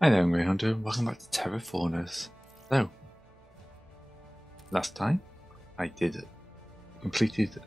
Hi there, Grey Hunter, and welcome back to Terraformers. So, last time I did completed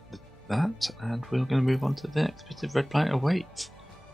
that, and we're going to move on to the next bit of Red Planet awaits.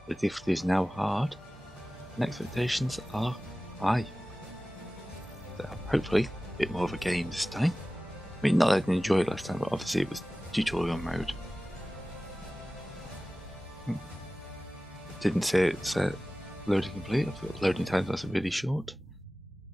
The difficulty is now hard, and expectations are high. So, hopefully, a bit more of a game this time. I mean, not that I didn't enjoy it last time, but obviously it was tutorial mode. Hmm. Didn't say it's uh, loading complete. I thought loading times was really short.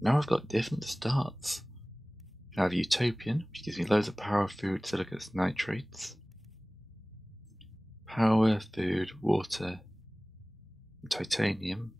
Now I've got different starts. I have Utopian, which gives me loads of power, food, silicates, nitrates. Power, food, water, titanium.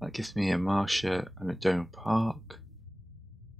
That gives me a Marsha and a Dome Park.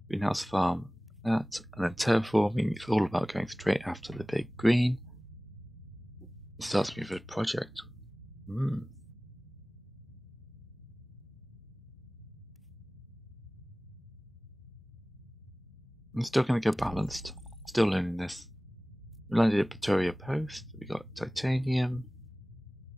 Greenhouse Farm, that. And then terraforming, it's all about going straight after the big green. It starts me with a project. Hmm. I'm still going to go balanced. Still learning this. We landed at Pretoria Post. We got titanium,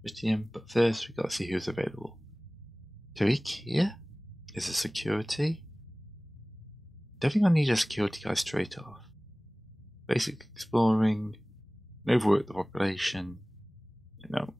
lithium, but first we got to see who's available. Tariq here is a security. Don't think I need a security guy straight off. Basic exploring, overwork the population, you know.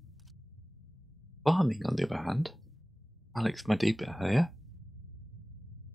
Farming, on the other hand, Alex Madiba here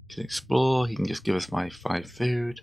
can explore. He can just give us my five food.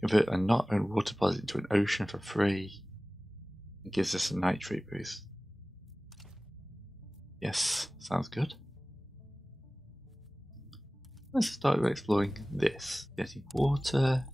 Convert a not owned water deposit into an ocean for free. Gives us a nitrate boost. Yes, sounds good. Let's start with exploring this. Getting water.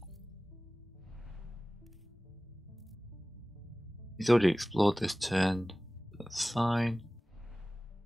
He's already explored this turn. That's fine.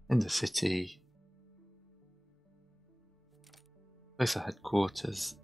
In the city, Place our headquarters.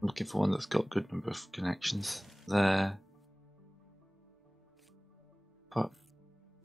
I'm looking for one that's got a good number of connections there. Put,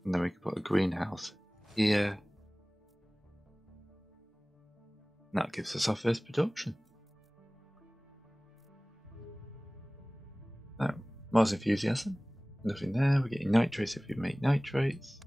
and then we can put a greenhouse here. And that gives us our first production. Now, Mars enthusiasm. Nothing there. We're getting nitrates if we make nitrates.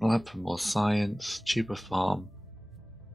Lab for more science, tuber farm,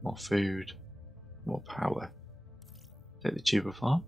more food, more power. Take the tuber farm.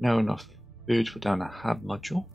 No enough food for down a hab module.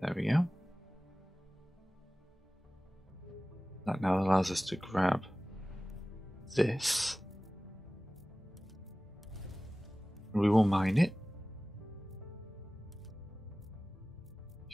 There we go. That now allows us to grab this. We will mine it.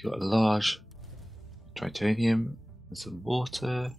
Got a large titanium and some water.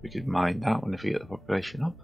We could mine that one if we get the population up.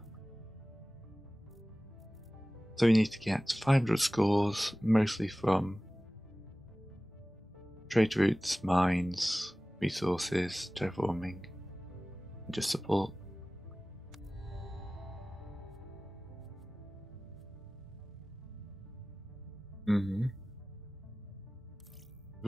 So we need to get 500 scores, mostly from trade routes, mines, resources, terraforming, and just support.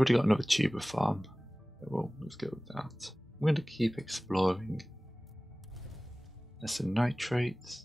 Already got another tuber farm. Well, let's go with that. I'm going to keep exploring. There's some nitrates.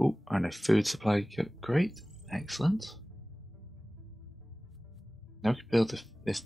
Oh, and a food supply. Great. Excellent. Now we can build this, this,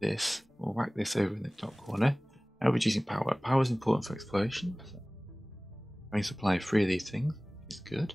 this. We'll whack this over in the top corner. Now we're using power. Power is important for exploration. Having supply of three of these things is good.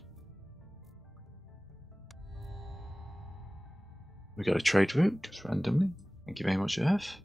We got a trade route just randomly. Thank you very much, Earth.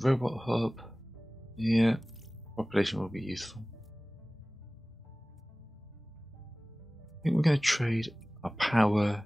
Robot hub. Yeah, population will be useful. I think we're going to trade our power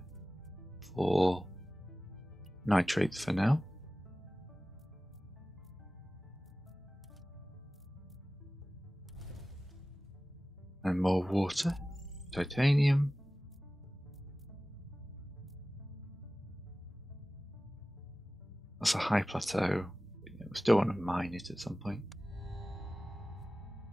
for nitrates for now. And more water, titanium. That's a high plateau. We still want to mine it at some point.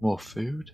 More food.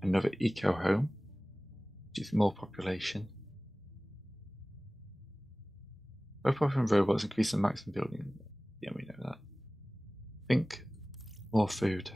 Another eco home, is more population. Both from robots increase the maximum building. Yeah, we know that. Think more food.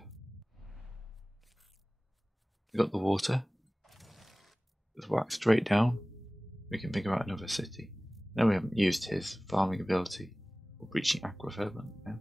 We got the water. just whack straight down. We can think about another city. No, we haven't used his farming ability or breaching aquifer, yeah.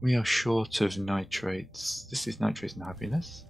We are short of nitrates. This is nitrates and happiness.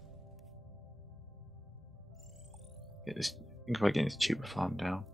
Get this. Think about getting this tuber farm down.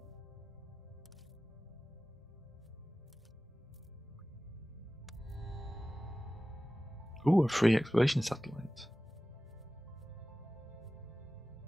Ooh, a free exploration satellite.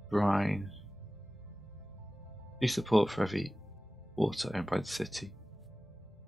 Brine. Do support for every water owned by the city.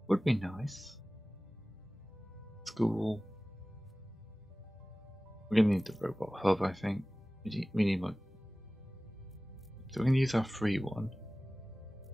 Would be nice. School. We're gonna need the robot hub, I think. We need, we need more. So we're gonna use our free one.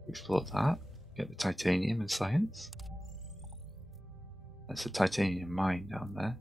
Explore that. Get the titanium and science. That's a titanium mine down there.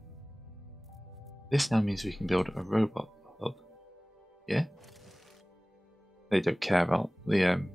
This now means we can build a robot hub. Yeah? They don't care about the um,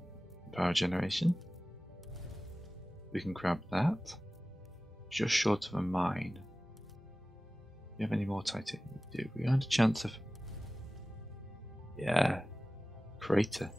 power generation. We can grab that. Just short of a mine. Do you have any more titanium? We do. We had a chance of... Yeah. Crater.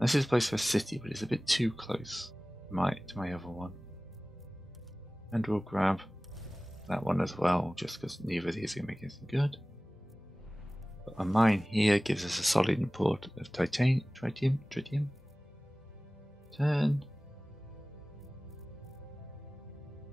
This is a place for a city, but it's a bit too close to my, to my other one. And we'll grab that one as well, just because neither of these are going to make anything good. But a mine here gives us a solid import of titanium, tritium, tritium. Turn.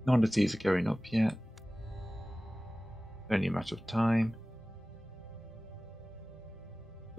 None of these are going up yet. Only a matter of time.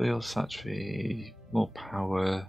Oil saturated, more power.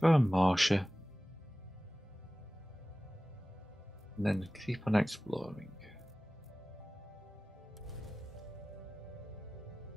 Go Marsha. and then keep on exploring.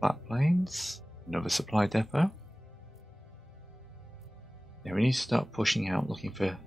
Flat plains, another supply depot. Yeah, we need to start pushing out looking for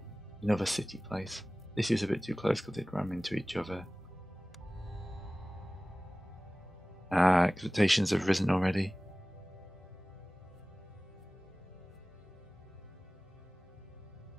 another city place. This is a bit too close because they'd ram into each other. Ah, expectations have risen already.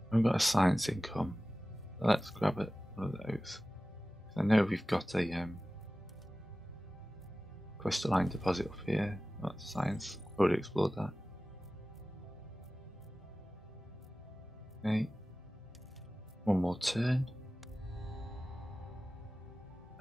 We've got a science income. Let's grab it one of those. I know we've got a um, crystalline deposit up here. That's science. Already explored that. Okay. One more turn.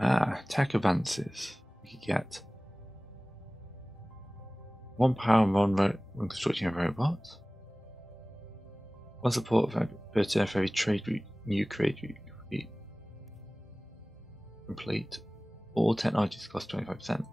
Ah, tech advances. We could get one power and one when constructing a robot. One support per turn for every trade route, new trade route complete. All technologies cost 25%.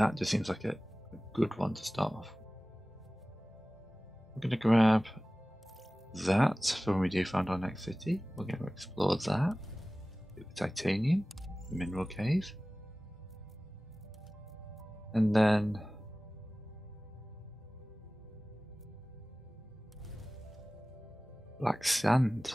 That just seems like a, a good one to start off. We're going to grab that for when we do find our next city. We're going to explore that. The titanium, the mineral cave. And then black sand.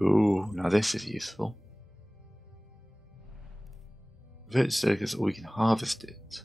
Ooh, now this is useful. Vert circus or we can harvest it.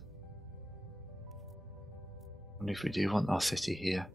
Wonder if we do want our city here.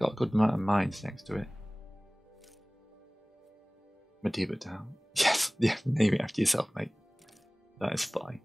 Got a good amount of mines next to it. Madiba Town. Yes, yeah, name it after yourself, mate. That is fine.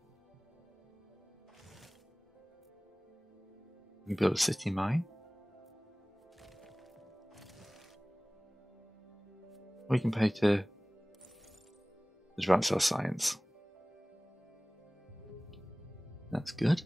We build a city mine. We can pay to advance our science. That's good.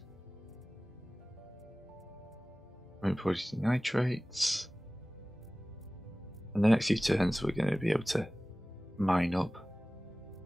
We're producing nitrates. And the next few turns we're going to be able to mine up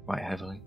quite heavily.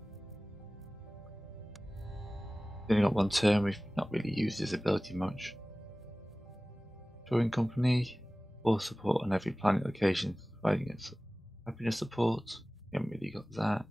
Only got one turn, we've not really used his ability much. Drawing company, full support on every planet location, providing its happiness support. We haven't really got that.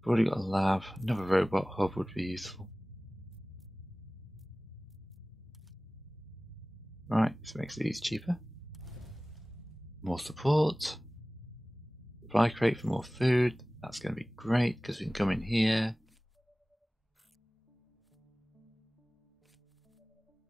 We've already got a lab. Another robot hub would be useful. Right, this makes these cheaper. More support. Supply crate for more food. That's going to be great because we can come in here.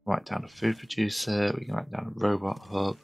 Write down a food producer. We can write down a robot hub.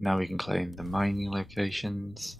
Now we can claim the mining locations.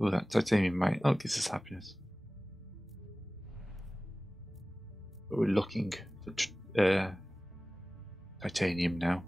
Oh, that titanium mate. Oh, it gives us happiness. But we're looking for uh, titanium now.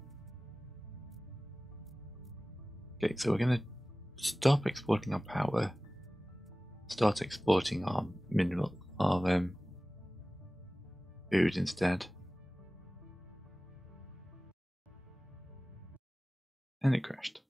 Okay, so we're going to stop exporting our power, start exporting our mineral, our um, food instead. And it crashed.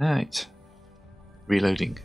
Right. Reloading.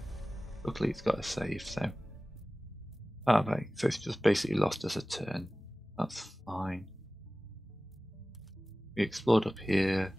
Luckily it's got a save, so... Ah, right, so it's just basically lost us a turn. That's fine. We explored up here,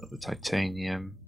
got the titanium.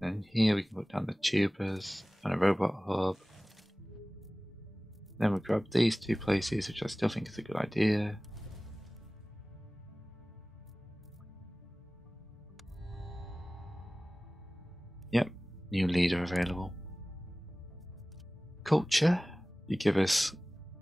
Then here we can put down the tubers and a robot hub. Then we grab these two places, which I still think is a good idea. New leader available. Culture, you give us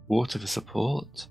water for support,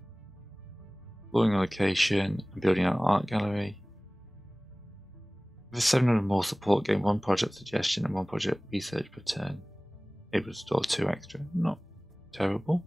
exploring a location, and building an art gallery. With 700 more support, gain one project suggestion and one project research per turn. Able to store two extra. Not terrible.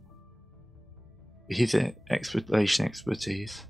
We hit exploration expertise.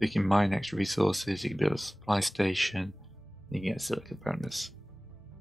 You can mine extra resources, you can build a supply station, you can get a silica bonus.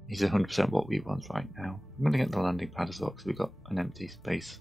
He's 100% what we want right now. I'm going to get the landing pad as well because we've got an empty space.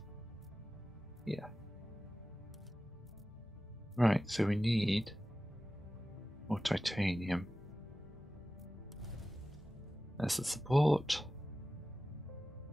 Yeah. Right, so we need more titanium. There's the support.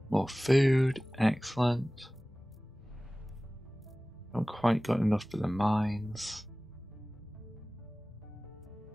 More food, excellent. Haven't quite got enough for the mines.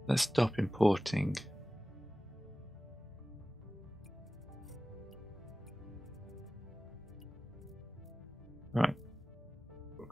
Let's stop importing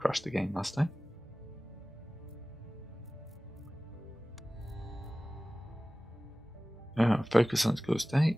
crashed the game last time. Uh, focus on school state.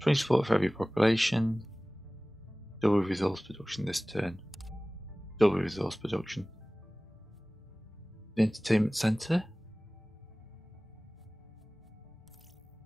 24th for every population. Double resource production this turn. Double resource production. The entertainment centre.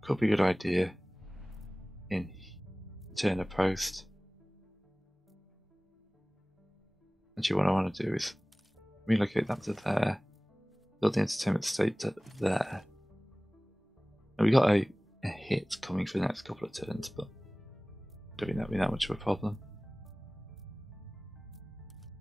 Could be a good idea in turn a post. Actually, what I want to do is relocate that to there, build the entertainment state to there. Now we got a, a hit coming for the next couple of turns, but don't think that be that much of a problem.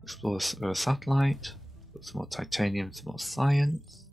Explore a uh, satellite, put some more titanium, some more science.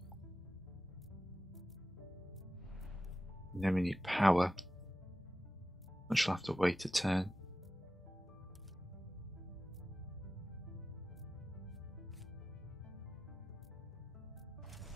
And then we need power, which will have to wait a turn.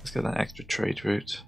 Let's get that extra trade route.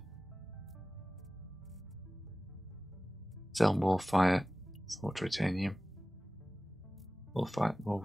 Sell more fire, more titanium. More fire, more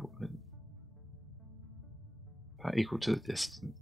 uh, equal to the distance.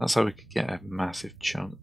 That's how we could get a massive chunk.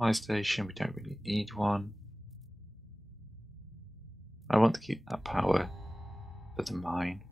Fire station, we don't really need one. I want to keep that power for the mine.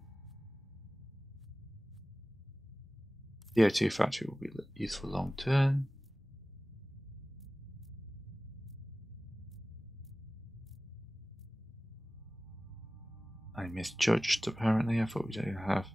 The O2 factory will be useful long term. I misjudged apparently, I thought we didn't have.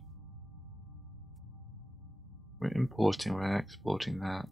We're importing, we're exporting that.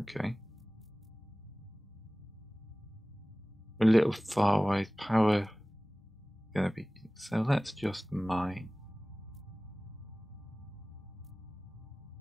Okay. We're a little far away. Power gonna be so let's just mine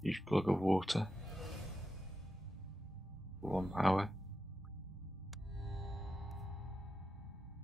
each glug of water for one power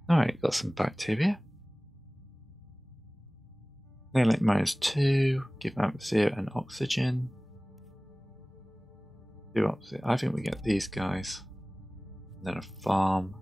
alright got some bacteria Daylight minus 2, give atmosphere and oxygen. Do opposite. I think we get these guys. And then a farm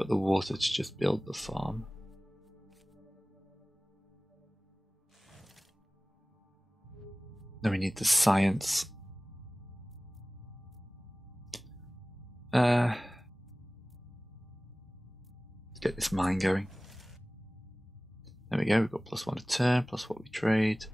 but the water to just build the farm. Then we need the science. Uh, let's get this mine going. There we go, we've got plus one a turn, plus what we trade.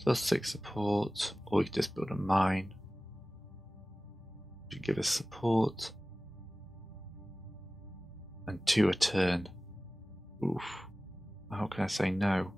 Plus six support, or we could just build a mine. To give us support. And two a turn. Oof. How can I say no?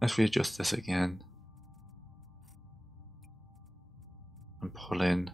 Let's readjust this again. And pull in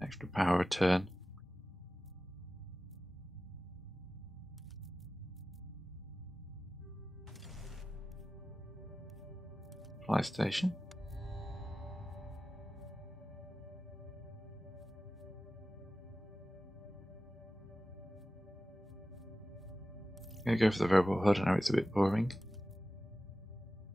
extra power return. Fly station. I'm gonna go for the robot hood, I know it's a bit boring.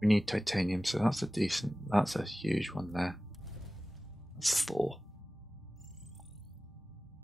We need titanium, so that's a decent, that's a huge one there. That's four.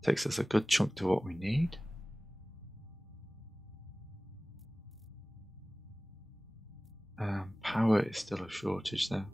Takes us a good chunk to what we need. Um, power is still a shortage though.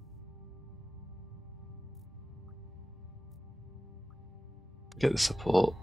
Get the support.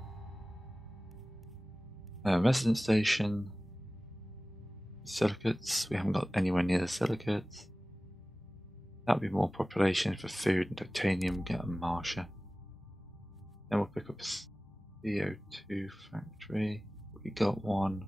Uh, resident station. Silicates. We haven't got anywhere near the silicates. That'd be more population for food and titanium, get a Marsha. Then we'll pick up a CO2 factory. We got one.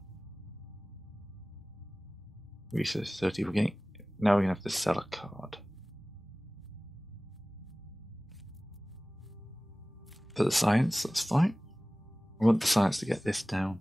Research 30. We're getting, now we're going to have to sell a card. For the science, that's fine. I want the science to get this down.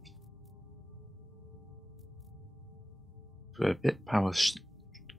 We're a bit power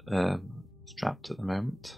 um, strapped at the moment.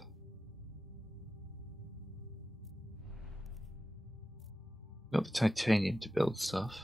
Got the titanium to build stuff.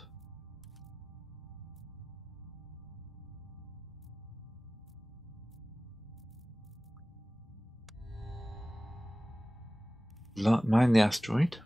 Mine the asteroid.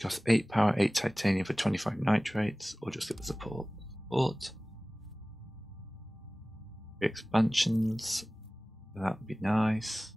Cost 8 power, 8 titanium for 25 nitrates, or just get the support. Support. Expansions, that would be nice.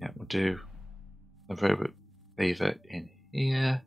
Yeah, we'll do a robot favor in here.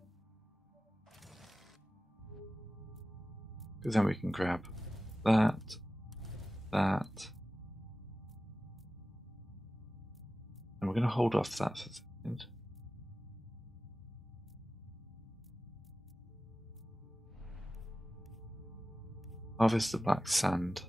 Because then we can grab that, that. And we're going to hold off that for a second. Harvest the black sand.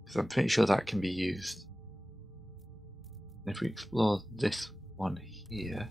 Because I'm pretty sure that can be used. And if we explore this one here,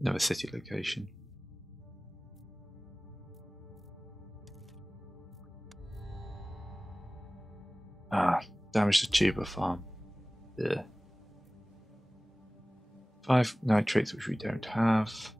another city location. Ah, damage the tuber farm. Yeah. Five nitrates which we don't have.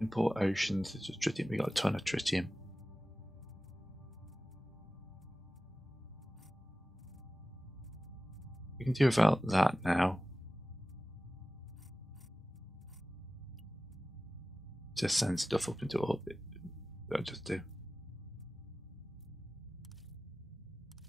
Import oceans, it's just tritium. We got a ton of tritium. We can do without that now. Just send stuff up into orbit. That'll just do.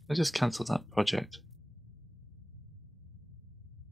I just cancel that project.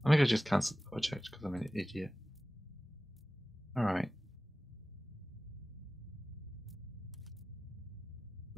I think I just cancelled the project because I'm an idiot. Alright.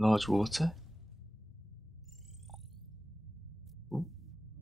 Large water. Ooh,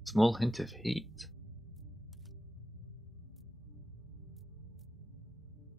small hint of heat.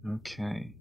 Okay.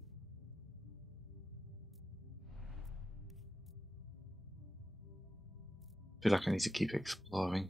feel like I need to keep exploring.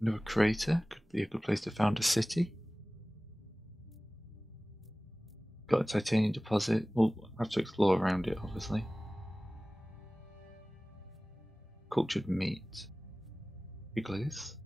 Another crater could be a good place to found a city. Got a titanium deposit. We'll have to explore around it, obviously. Cultured meat. Igloos.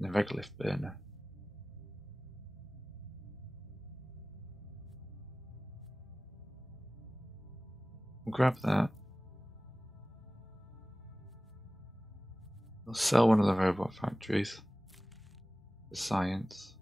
And a regolith burner. We'll grab that. We'll sell one of the robot factories. For science.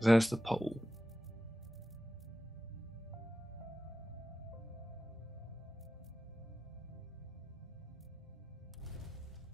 There's the pole.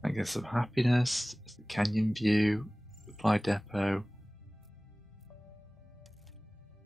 I get some happiness. The canyon view, supply depot.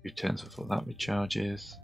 Two turns before that recharges.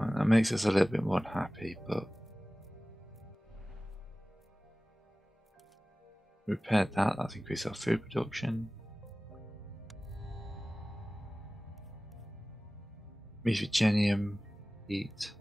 That makes us a little bit more unhappy, but repaired that, that's increased our food production. Mesogenium, heat.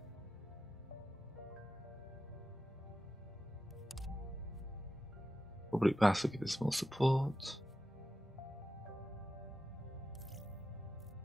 Public baths will give us more support.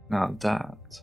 Now that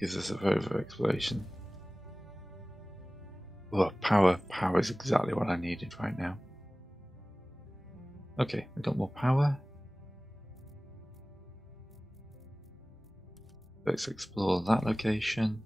gives us a further exploration. Well, power, power is exactly what I needed right now. Okay, we got more power. Let's explore that location.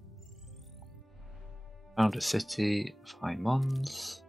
Found a city of high mons.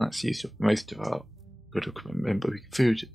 That's used up most of our good equipment, but food,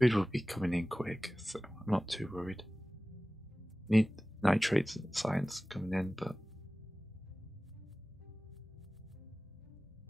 food will be coming in quick, so I'm not too worried. Need nitrates and science coming in, but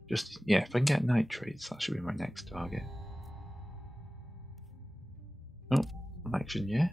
Just, yeah, if I can get nitrates, that should be my next target. Oh, action, yeah?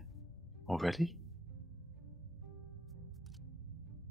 Already?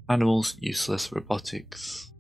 Animals, useless, robotics.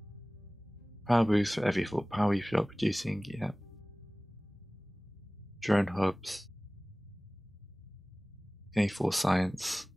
Power boost for every full power you feel producing, yeah. Drone hubs. K4 science.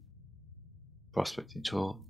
Prospecting tool.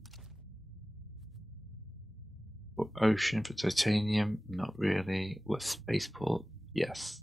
For ocean, for titanium, not really. With spaceport, yes.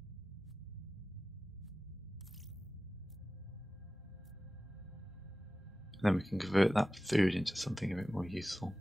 And then we can convert that food into something a bit more useful.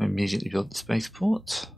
Immediately build the spaceport.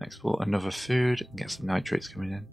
Export another food and get some nitrates coming in.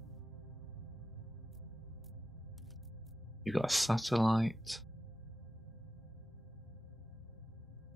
You've got a satellite.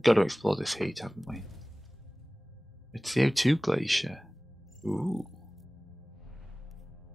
Got to explore this heat, haven't we? It's the O2 glacier. Ooh.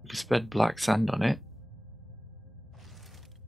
We can spread black sand on it.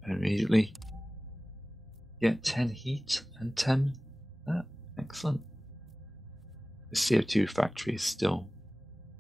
And immediately get 10 heat and 10. Ah, excellent. The CO2 factory is still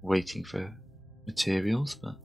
waiting for materials, but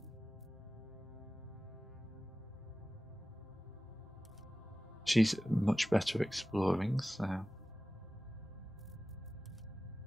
She's much better exploring, so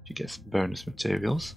she gets bonus materials.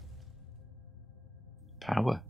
Power.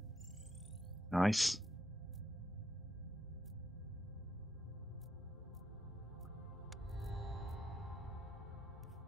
Nice.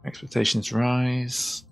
Expectations rise.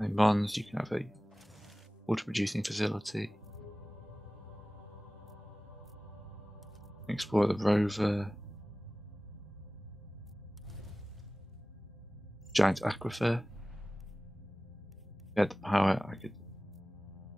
In bonds, you can have a water producing facility. Explore the rover. Giant aquifer. Get the power, I could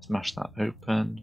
smash that open.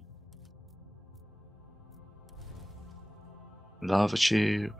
Lava tube.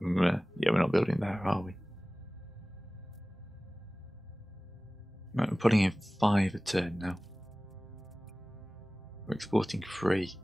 Yeah, we're not building there, are we? Right, we're putting in five a turn now. We're exporting three.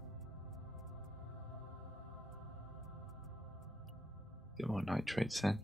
Get more nitrates in.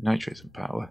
Nitrates and power.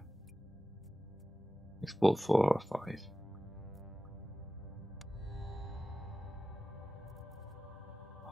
Export four or five.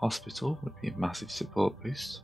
Hospital would be a massive support boost.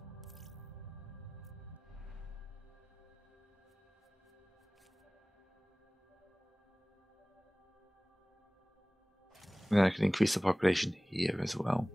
And then I can increase the population here as well.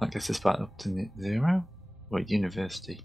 I guess it's back up to zero? Or university?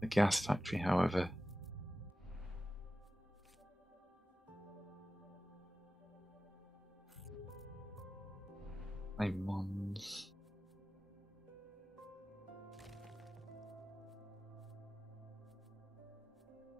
The gas factory, however. Mons.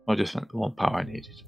I just went the one power I needed.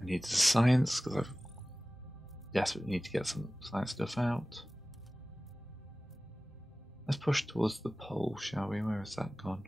I need the science because I desperately need to get some science stuff out. Let's push towards the pole, shall we? Where has that gone?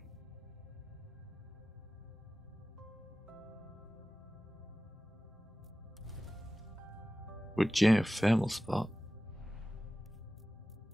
With geothermal spot.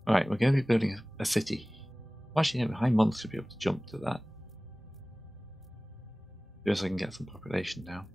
Alright, we're going to be building a, a city. Actually, no, high mons should be able to jump to that. So I can get some population now.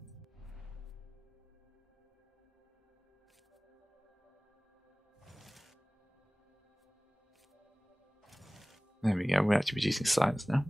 There we go, we're actually producing science now.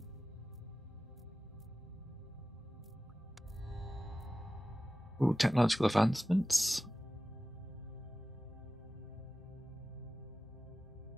Ooh, technological advancements.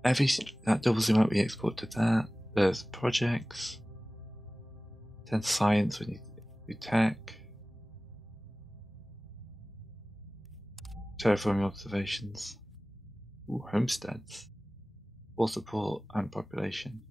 Everything that doubles the amount we export to that. There's projects. Then science, we need to do tech. Terraforming observations. Ooh, homesteads. For support and population.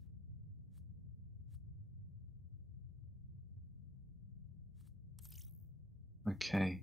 Okay.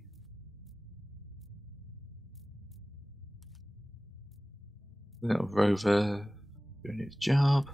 Little rover doing his job.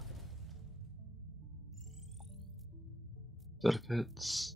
Delegates.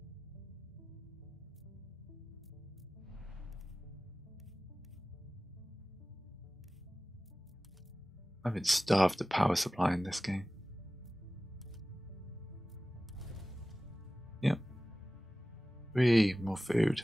I've been starved of power supply in this game. Yep. Three more food.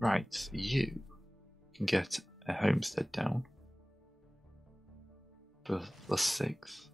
Right, you can get a homestead down for plus six.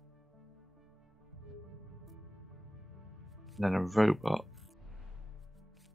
And then a robot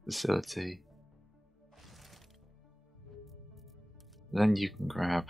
facility. Then you can grab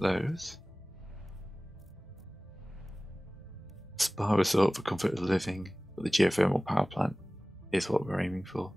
those. Spa resort for comfort of living, but the geothermal power plant is what we're aiming for.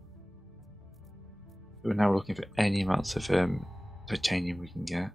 We're now looking for any amounts of um, titanium we can get.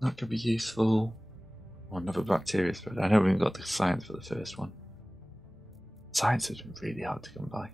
That could be useful. Another bacteria spread. I know we haven't got the science for the first one. Science has been really hard to come by.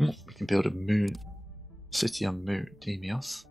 Oh, we can build a moon city on moon Demios.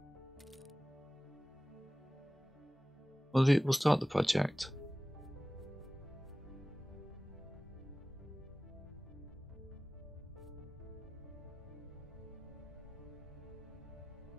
We'll, we'll start the project.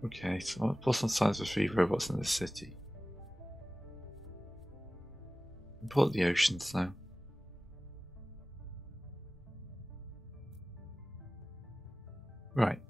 Okay, so plus on size of three robots in the city. Import the oceans now. Right.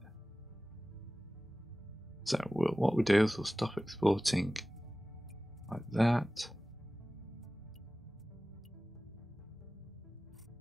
So we'll, what we do is we'll stop exporting like that.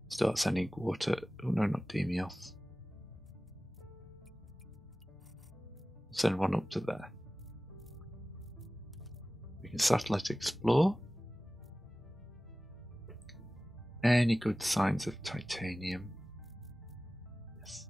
Start sending water. Oh no, not Demios. Send one up to there. We can satellite explore. Any good signs of titanium? Yes.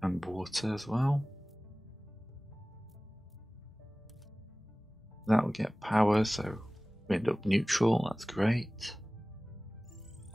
And water as well. That will get power, so we end up neutral, that's great.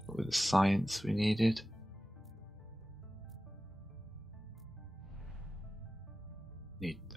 But with the science we needed.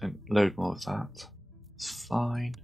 Need a load more of that. It's fine.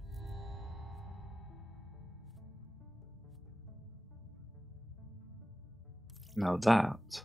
Now that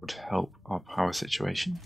would help our power situation.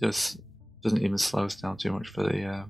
Just doesn't even slow us down too much for the uh,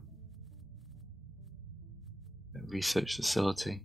research facility.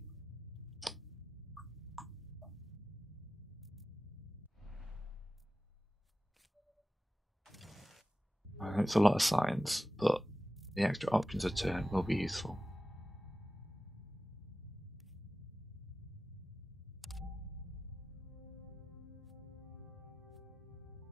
It's a lot of science, but the extra options a turn will be useful.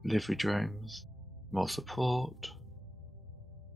Delivery drones, more support,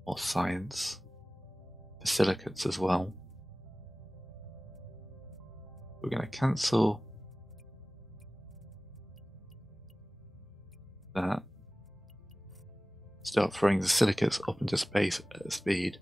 more science, for silicates as well. We're going to cancel that. Start throwing the silicates up into space at speed.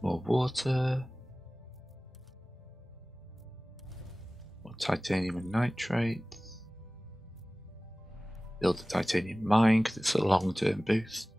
More water. More titanium and nitrate. Build a titanium mine because it's a long term boost.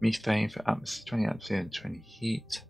Methane for atmosphere, 20 atmosphere and 20 heat.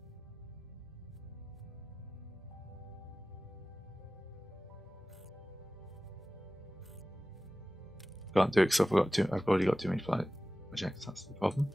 Can't do it because I've got too. I've already got too many projects. That's the problem.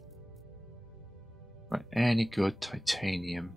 Right, any good titanium.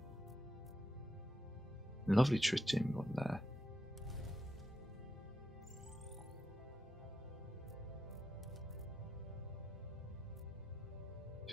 Lovely tritium one there.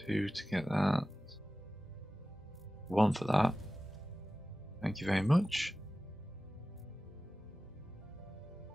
Two to get that. One for that. Thank you very much.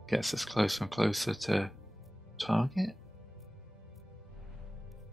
Gets us closer and closer to target.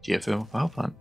Geothermal power plant.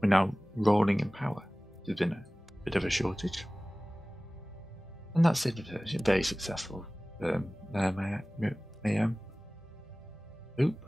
We're now rolling in power. There's been a bit of a shortage. And that's it. Very successful. Um, there, Mayhem. Oop.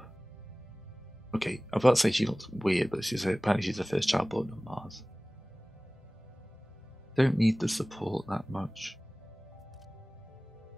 Okay, I was about to say she looks weird, but she's apparently she's the first child born on Mars. Don't need the support that much.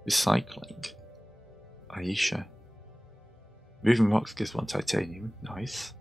Recycling. Aisha. Moving rocks gives one titanium. Nice.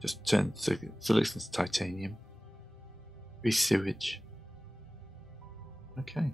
Just turn silicon to titanium. Re sewage. Okay.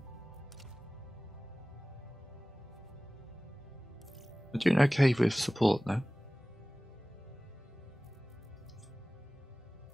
We're doing okay with support now.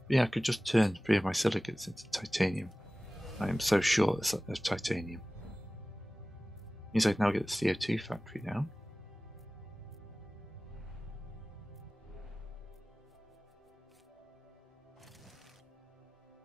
Yeah, I could just turn three of my silicates into titanium. I am so short of titanium. Means I now get the CO2 factory down.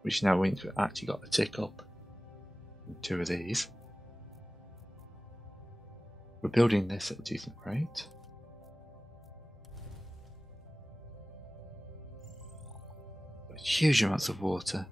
Which now means we've actually got a tick up two of these. We're building this at a decent rate. huge amounts of water.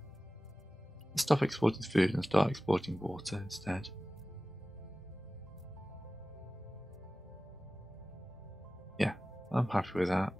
Let's stop exporting food and start exporting water instead. Yeah, I'm happy with that.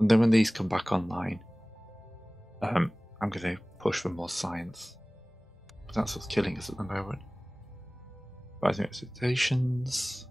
And then when these come back online, um, I'm going to push for more science. But That's what's killing us at the moment. Rising expectations.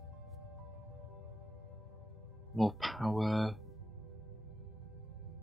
More power.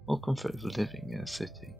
More comfort of living in a city.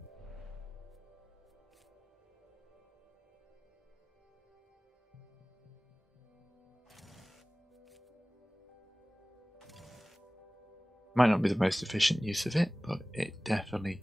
Might not be the most efficient use of it, but it definitely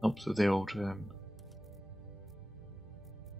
helps with the old um,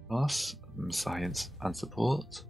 class, um, science and support.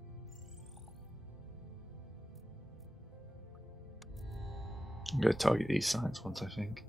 I'm going to target these science ones, I think.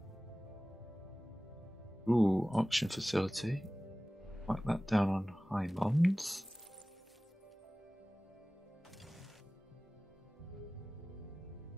Ooh, auction facility. Mark that down on high mons.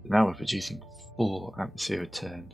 Now we're producing four atmosphere a turn.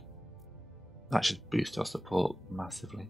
That should boost our support massively.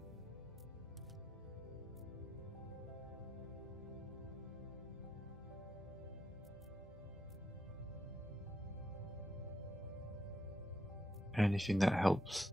Anything that helps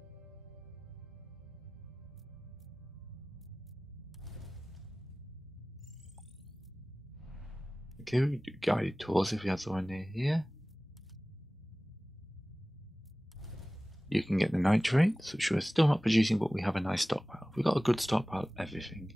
Okay, we can do guided tours if we have someone near here. You can get the nitrates, which we're still not producing, but we have a nice stockpile. We've got a good stockpile of everything.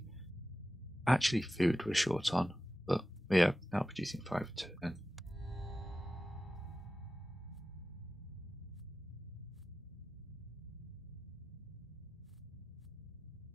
Actually, food we're short on, but we are now producing 5 a turn.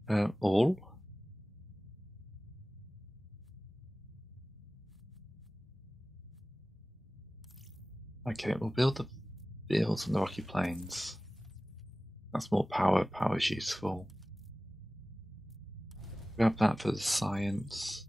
Uh, all Okay, we'll build the fields on the rocky plains. That's more power. Power is useful. Grab that for the science.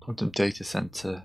Quantum data center.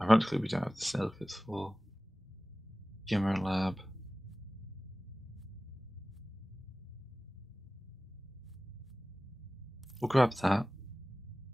Ironically, we don't have the silicates for. Gamma lab. We'll grab that,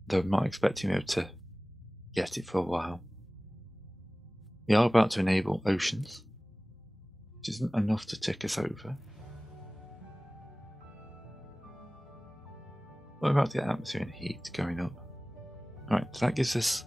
though I'm not expecting me to get it for a while. We are about to enable oceans, which isn't enough to tick us over. What about the atmosphere and heat going up? Alright, so that gives us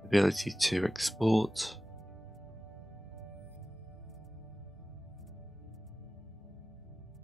the ability to export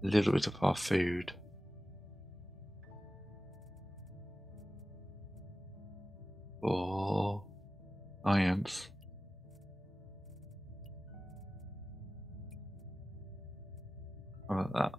a little bit of our food for ions. How about that?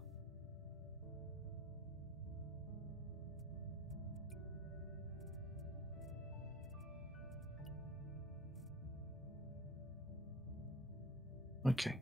Okay.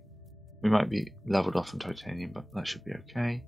We might be leveled off on titanium, but that should be okay.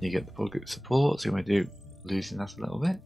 You get the pocket support, so you to do losing that a little bit.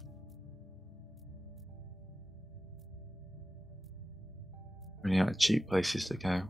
Running out of cheap places to go.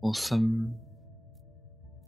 Awesome.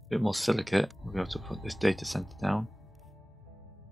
A bit more silicate. We'll be able to put this data center down.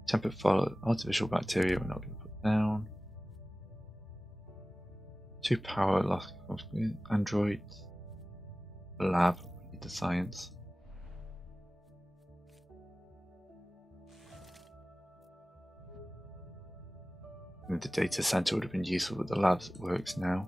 Temperate follow artificial bacteria we're not going to put down. Two power loss androids. Lab the science. The data center would have been useful, but the lab works now.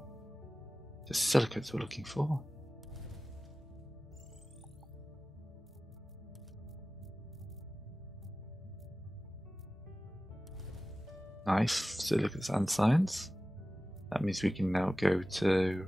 The silicates we're looking for. Nice, silicates and science. That means we can now go to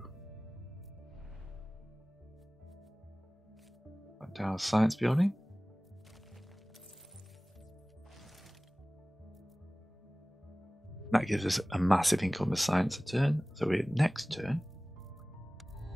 our science building. That gives us a massive income of science a turn. So we next turn,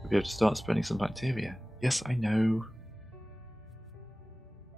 we'll be able to start spreading some bacteria. Yes, I know.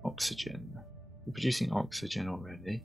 Oxygen. We're producing oxygen already.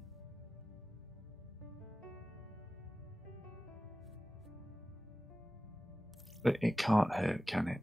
But it can't hurt, can it?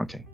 Okay.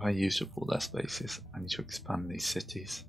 I use up all their spaces, I need to expand these cities.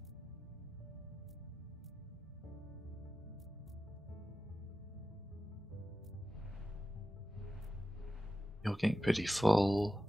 You're getting pretty full.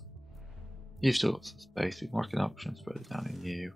You've still got some space. We can work an option, spread it down in you.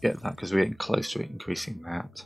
Get that because we're getting close to increasing that.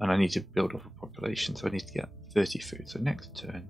And I need to build up a population, so I need to get 30 food. So next turn,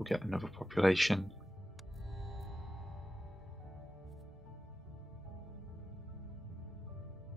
We'll get another population.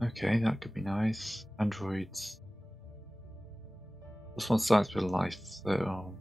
Okay, that could be nice. Androids. This one starts with life, so um,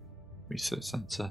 research center.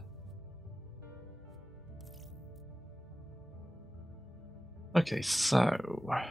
Okay, so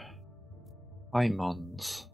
Imons.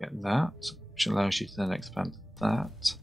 Get that, which allows you to then expand that,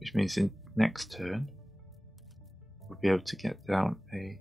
which means in next turn we'll be able to get down a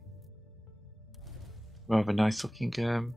rather nice looking um,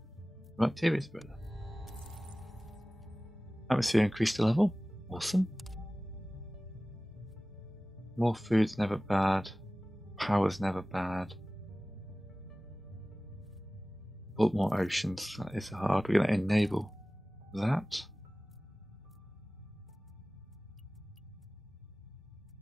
bacteria spreader. Atmosphere increased the level, awesome. More food's never bad, power's never bad. Build more oceans, that is hard. We're going to enable that.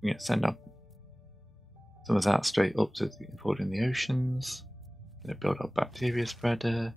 We can send up some of that straight up to the import in the oceans. Gonna build our bacteria spreader.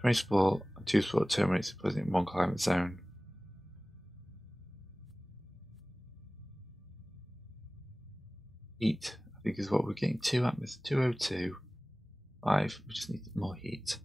Twenty sport and two sport terminates in one climate zone. Heat, I think is what we're getting. Two atmosphere, 202. Five, we just need more heat.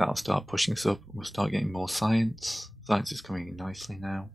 That'll start pushing us up. We'll start getting more science. Science is coming in nicely now.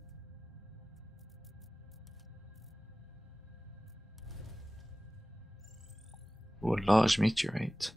Oh, a large meteorite.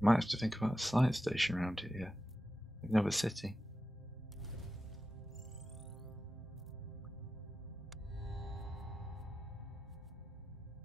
Might have to think about a science station around here. Another city.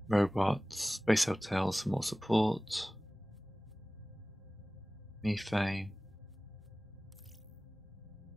Robots, space hotels more support. Methane.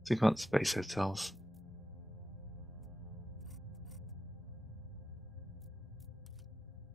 Think about space hotels.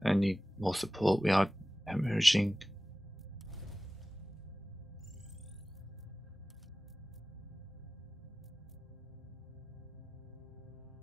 I need more support. We are emerging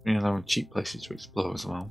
You know, there are cheap places to explore as well.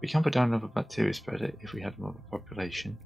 We can put down another bacteria spreader if we had more of a population.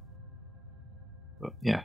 But yeah.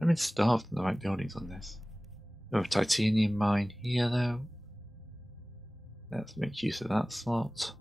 I've been starved in the right buildings on this. We have a titanium mine here though. Let's make use of that slot.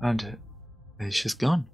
And uh, it's just gone.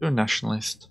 You're a nationalist.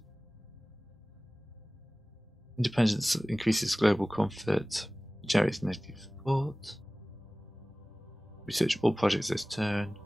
Independence increases global comfort, generates negative support. Research all projects this turn.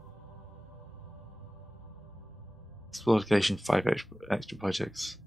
Explore location, five extra, extra projects.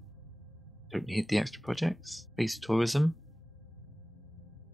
Don't need the extra projects. Base tourism.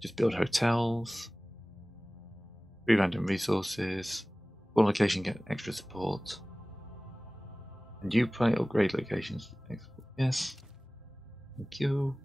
Just build hotels. Three random resources. One location get extra support. And you play upgrade locations. Yes. Thank you.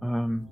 Um,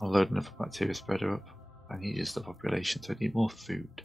Load another bacteria spreader up. I need just the population, so I need more food.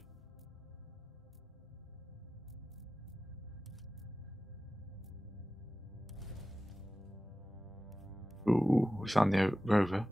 Ooh, we found the rover.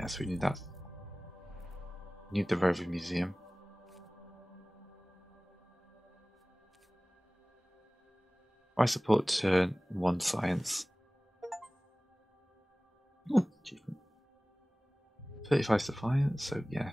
Yes, we need that. We need the rover museum. I support turn one science. Hmm, Ooh, achievement. 35 science, so yeah.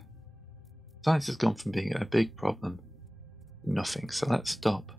Science has gone from being a big problem nothing, so let's stop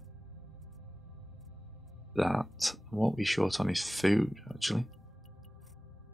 that. what we short on is food, actually.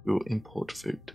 We will import food.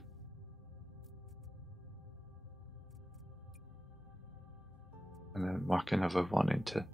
And then mark another one into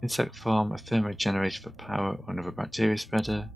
Insect farm, a thermo generator for power or another bacteria spreader.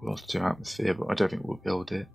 We'll also do atmosphere, but I don't think we'll build it.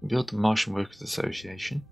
We'll build the Martian Workers Association.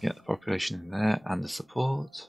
Get the population in there and the support.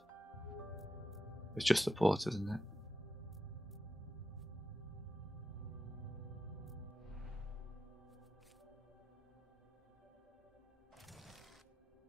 It's just support, isn't it?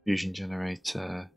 Fusion generator,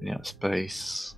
yeah, space,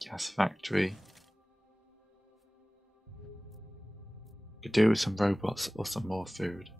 gas factory. Could do with some robots or some more food.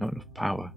Not enough power.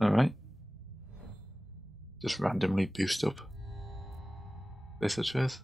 Alright. Just randomly boost up this address.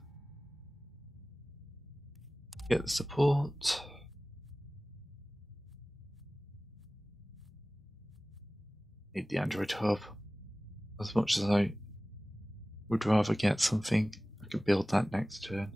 Get the support. Need the Android hub. As much as I would rather get something, I could build that next turn.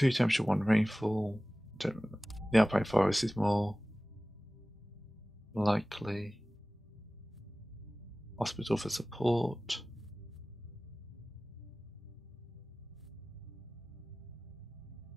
Two temperature, one rainfall. The Alpine Forest is more likely. Hospital for support.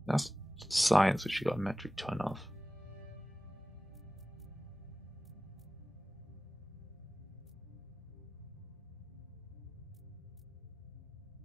That's science, which you got a metric ton of.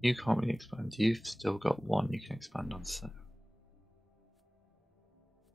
You can't really expand. You've still got one you can expand on, so.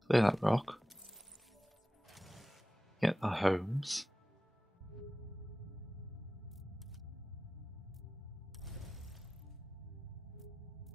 Clear that rock. Get the homes.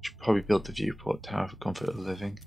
Should probably build the viewport tower for comfort of living.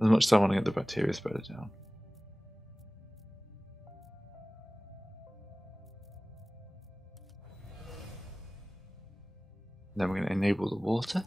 As much as I want to get the bacteria spreader down. Then we're going to enable the water.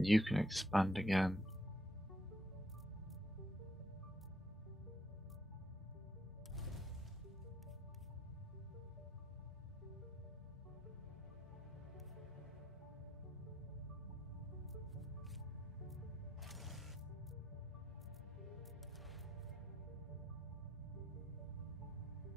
And you can expand again.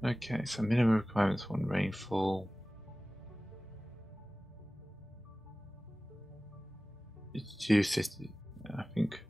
Okay, so minimum requirements one rainfall. It's two fifty, I think.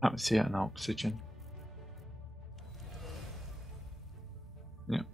Atmosphere and oxygen. Yep.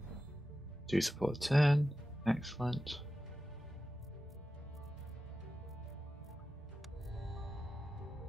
Do support 10. Excellent.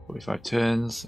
45 turns,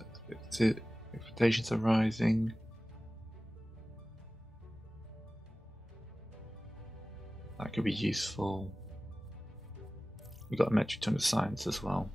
expectations are rising. Could be useful. We've got a metric ton of science as well.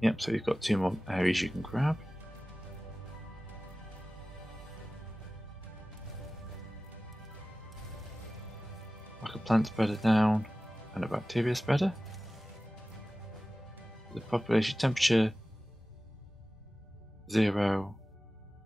Yep, so you've got two more areas you can grab. Like a plant spreader down and a bacteria spreader. The population temperature 0,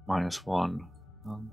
minus 1. Um,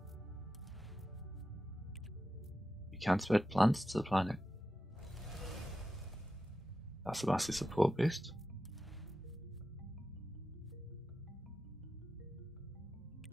you can spread plants to the planet. That's a massive support boost.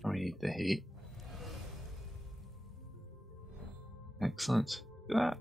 And we need the heat. Excellent. Look at that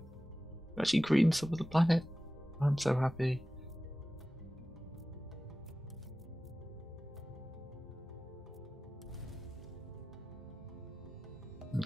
We're actually green some of the planet. I'm so happy.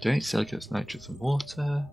Okay, silicates, nitrates and water.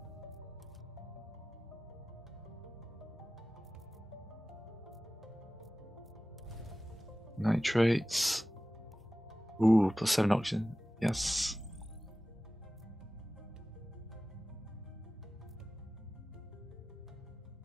Nitrates. Ooh, plus 7 oxygen. Yes.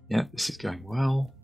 Yeah, this is going well.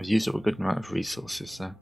I've used up a good amount of resources there.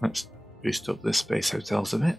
Let's boost up the space hotels a bit.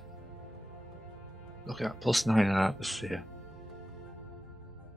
Look at that, plus 9 in atmosphere.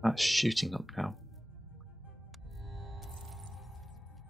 That's shooting up now.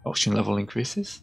Oxygen level increases.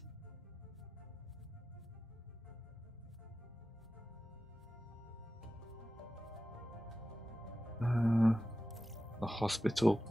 The hospital.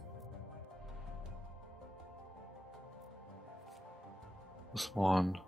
This Plus one.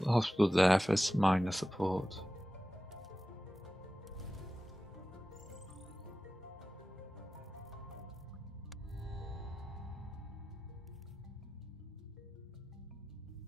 The hospital there for minor support.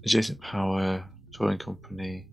Adjacent power, towing company.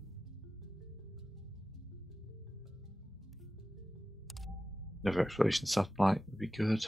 Another exploration satellite would be good.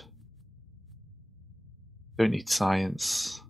Don't need science.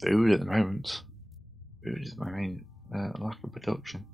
Food at the moment. Food is my main uh, lack of production.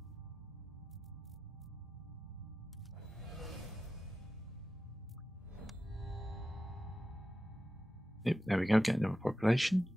Yep, there we go, get another population.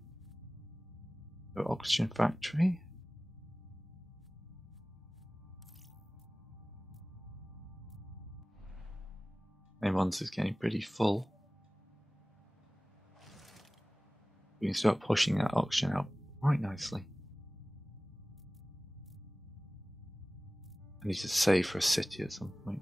Oxygen factory. Everyone's is getting pretty full. We can start pushing that oxygen out quite nicely. I need to save for a city at some point.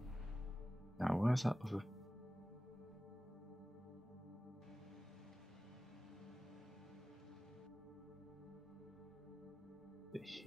Now, where's that other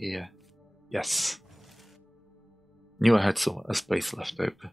here. Yes. Knew I had some a space left over.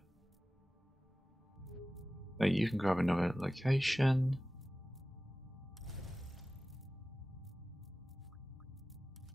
Now you can grab another location.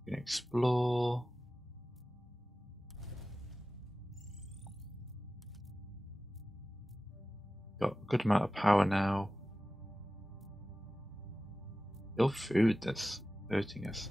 You can explore. Got a good amount of power now. Your food that's hurting us.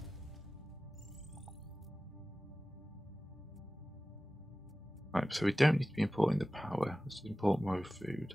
Right, so we don't need to be importing the power. Let's import more food.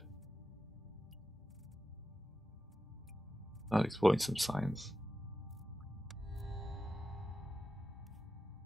I'll exploiting some science.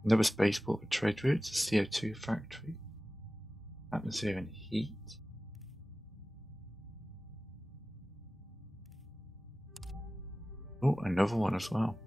Another spaceport for trade routes, a CO2 factory, atmosphere and heat. Oh, another one as well.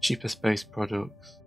Cheaper space products,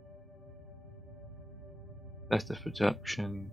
better production.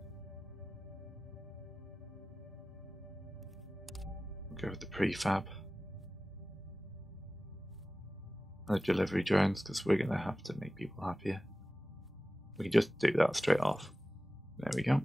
Go with the prefab. And the delivery drones because we're going to have to make people happier. We can just do that straight off. There we go.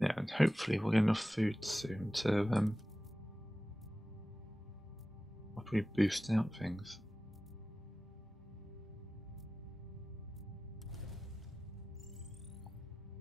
Yeah, and hopefully we'll get enough food soon to um, we boost out things.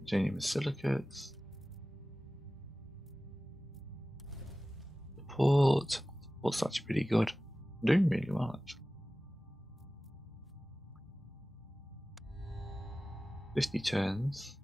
Germanium silicates. Support. Support's actually pretty good. I'm doing really well actually. 50 turns.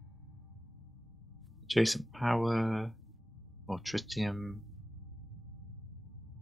Adjacent power. or tritium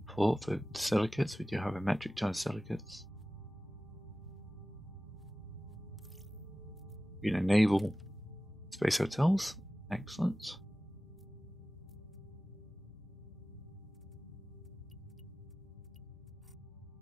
port for silicates. We do have a metric ton of silicates. We can enable space hotels. Excellent.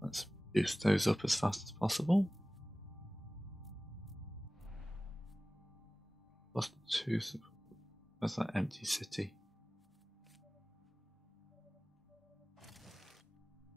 Let's boost those up as fast as possible. Plus two. That's that empty city.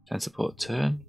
10 support turn.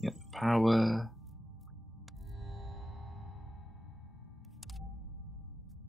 The power.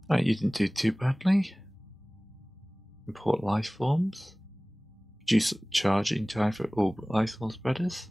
Right, you didn't do too badly. Import life forms. Reduce charging time for all life form spreaders.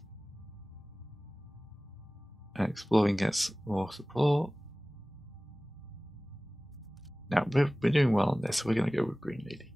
Exploring gets more support. Now, we're, we're doing well on this, so we're going to go with Green Lady.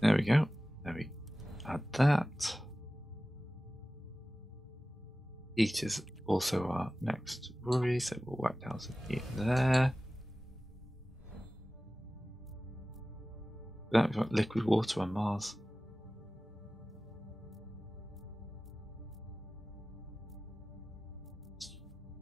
There we go. There we add that. Heat is also our next worry, so we'll whack down some heat there. Then we've got liquid water on Mars.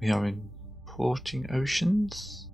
We are importing oceans?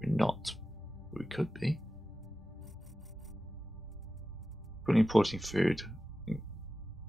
We're not. We could be. We're importing food.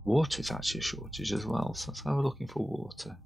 Water is actually a shortage as well, so we're looking for water.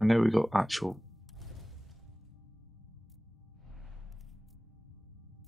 I know we've got actual.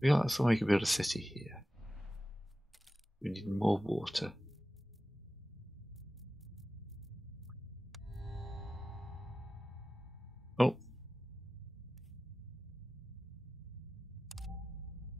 We got somewhere we could build a city here. We need more water.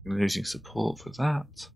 Losing support for that.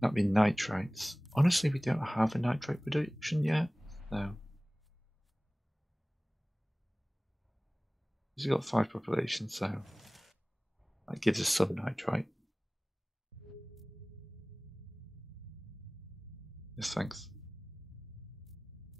That'd be nitrites. Honestly, we don't have a nitrite production yet, so. He's got five population, so that gives us some nitrite. Yes, thanks.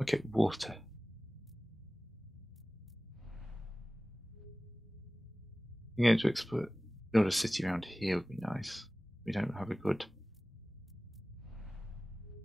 Okay, water. Being able to export, build a city around here would be nice. We don't have a good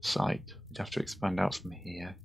site. We'd have to expand out from here.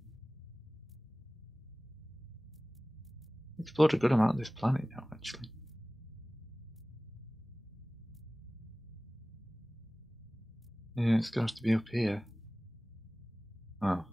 Explored a good amount of this planet now, actually. Yeah, it's going to have to be up here. Oh,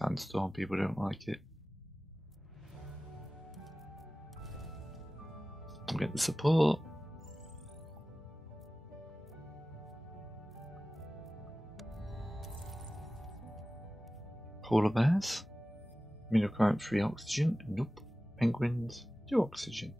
sandstorm, people don't like it. We'll get the support. Polar bears? Mineral current free oxygen? Nope. Penguins? Do oxygen.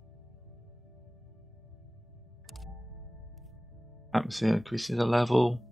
Atmosphere increases the level.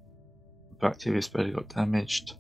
Bacteria spreader got damaged.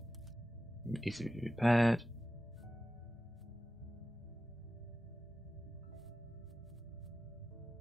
Easily repaired.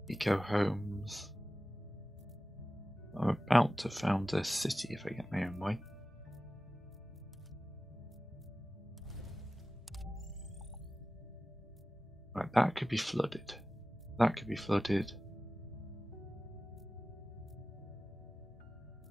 Eco homes. I'm about to found a city if I get my own way. Right, that could be flooded. That could be flooded.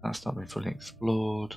That's not been fully explored.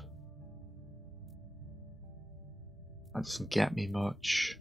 That doesn't get me much.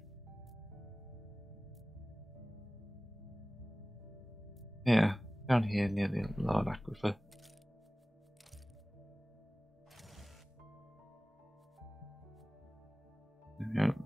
Yeah, down here near the Lard Aquifer.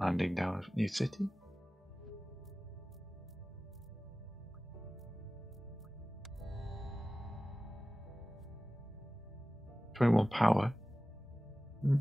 landing down a new city. 21 power. Hmm.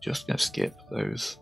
Just gonna skip those.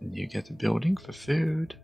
And you get a building for food.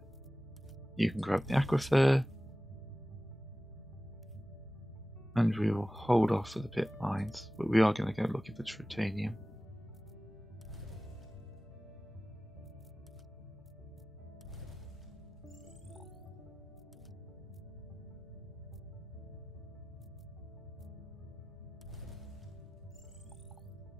You can grab the aquifer. And we will hold off for the pit mines, but we are going to go looking for tritanium.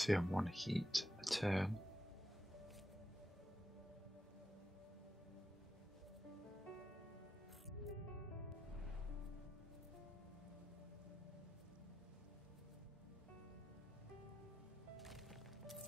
See on one heat a turn.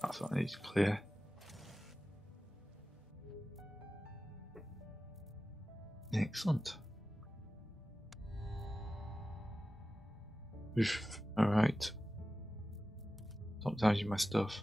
That's what I need to clear. Excellent. Oof. Stop damaging my stuff.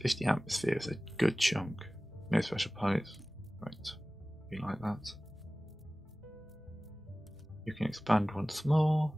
Fifty atmosphere is a good chunk. No special pilots. Right. Be like that. You can expand once more.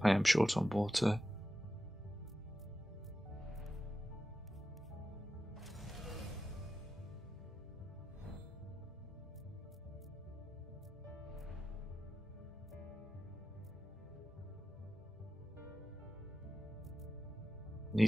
I am short on water.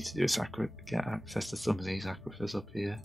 Need to do is get access to some of these aquifers up here.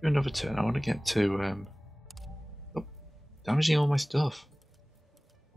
Do another turn. I want to get to um, oh, damaging all my stuff.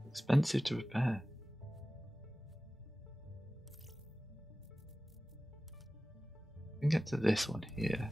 Expensive to repair. I can get to this one here.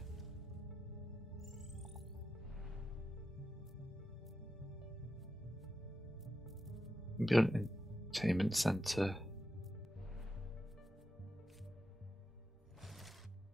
Computer Entertainment Center.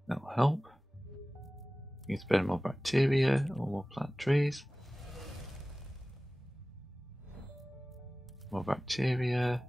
That'll help. You can spread more bacteria or more plant trees. More bacteria.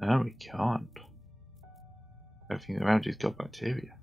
No, we can't. Everything around you's got bacteria.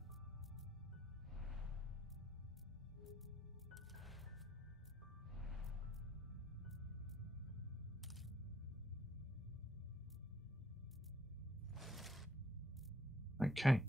Okay.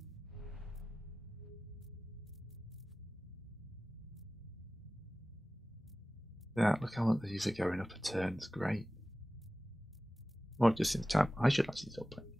Yeah, look how these are going up a turn. It's great. More just in the time. I should actually stop playing.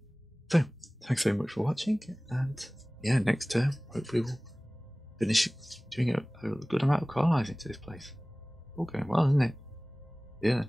So, thanks so much for watching, and yeah, next term, hopefully we'll finish doing a, a good amount of colonizing to this place. All going well, isn't it? Yeah.